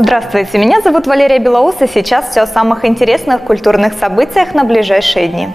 Здравствуйте, меня зовут Валерия Белоус, и сейчас все о самых интересных культурных событиях на ближайшие дни.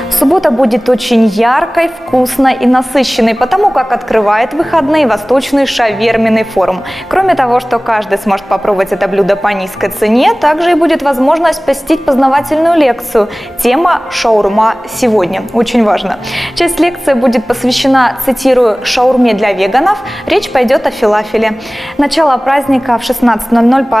Суббота будет очень яркой, вкусной и насыщенной, потому как открывает выходные Восточный шаверменный форум. Кроме того, что каждый сможет попробовать это блюдо по низкой цене, также и будет возможность посетить познавательную лекцию. Тема «Шаурма сегодня». Очень важно. Часть лекции будет посвящена, цитирую, «шаурме для веганов». Речь пойдет о филафеле. Начало праздника в 16.00 по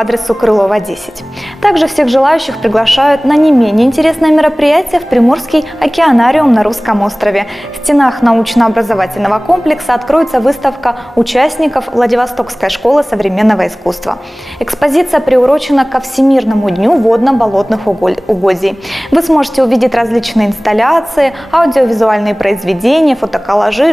адресу Крылова, 10. Также всех желающих приглашают на не менее интересное мероприятие в Приморский океан океанариум на Русском острове. В стенах научно-образовательного комплекса откроется выставка участников Владивостокской школы современного искусства. Экспозиция приурочена ко Всемирному дню водно-болотных угодий. Вы сможете увидеть различные инсталляции, аудиовизуальные произведения, фотоколлажи,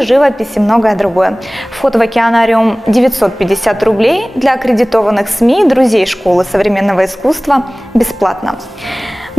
живопись и многое другое. Вход в океанариум 950 рублей для аккредитованных СМИ, друзей школы современного искусства бесплатно.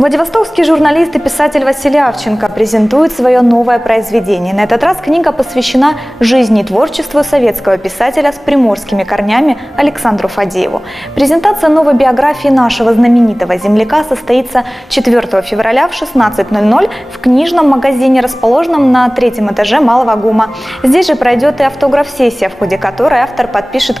Владивостокский журналист и писатель Василий Авченко презентует свое новое произведение. На этот раз книга посвящена жизни и творчеству советского писателя с приморскими корнями Александру Фадееву. Презентация новой биографии нашего знаменитого земляка состоится 4 февраля в 16.00 в книжном магазине, расположенном на третьем этаже Малого ГУМа. Здесь же пройдет и автограф-сессия, в ходе которой автор подпишет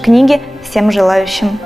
книги всем желающим.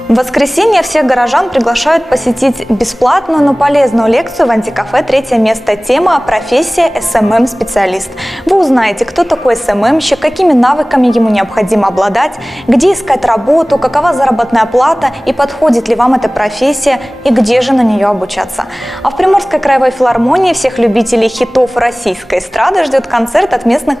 В воскресенье всех горожан приглашают посетить бесплатную, но полезную лекцию в антикафе «Третье место». Тема «Профессия SMM-специалист». Вы узнаете, кто такой СММщик, какими навыками ему необходимо обладать, где искать работу, какова заработная плата и подходит ли вам эта профессия и где же на нее обучаться. А в Приморской краевой филармонии всех любителей хитов российской эстрады ждет концерт от местных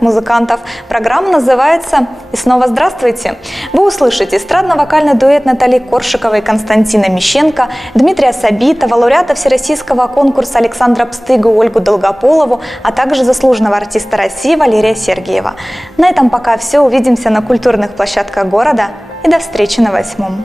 музыкантов. Программа называется «И снова здравствуйте». Вы услышите эстрадно-вокальный дуэт Натальи Кор Коршикова и Константина Мещенко, Дмитрия Сабитова, лауреата Всероссийского конкурса Александра Пстыга Ольгу Долгополову, а также заслуженного артиста России Валерия Сергеева. На этом пока все. Увидимся на культурных площадках города и до встречи на восьмом.